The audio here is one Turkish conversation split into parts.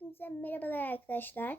Hepinize merhabalar arkadaşlar.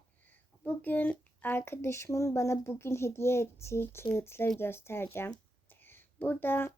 Bugün arkadaşımın bana bugün hediye ettiği kağıtları göstereceğim. Burada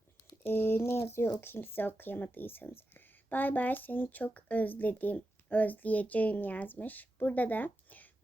e, ne yazıyor okuyayım size okuyamadıysanız. Bay bay seni çok özledim, özleyeceğim yazmış. Burada da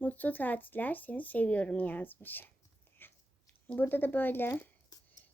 mutlu tatiller seni seviyorum yazmış. Burada da böyle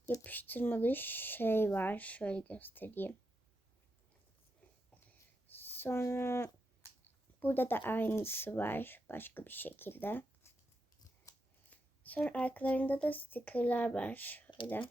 yapıştırmalı şey var. Şöyle göstereyim. Sonra burada da aynısı var başka bir şekilde. Sonra arkalarında da stickerlar var şöyle.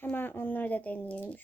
Hemen onları da deneyelim.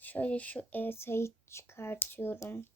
Şöyle şu Elsa'yı çıkartıyorum.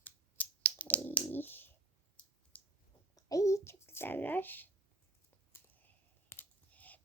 Ay. Ay çok güzeller.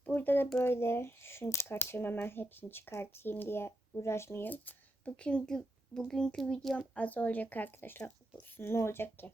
Burada da böyle şunu çıkartıyorum hemen hepsini çıkartayım diye uğraşmayayım. Bugünkü bugünkü videom az olacak arkadaşlar. Olsun ne olacak ki?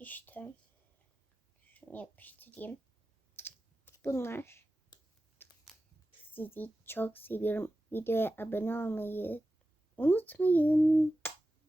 İşte şunu yapıştırayım. Bunlar. Sizi çok seviyorum. Videoya abone olmayı unutmayın.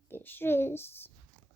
Görüşürüz.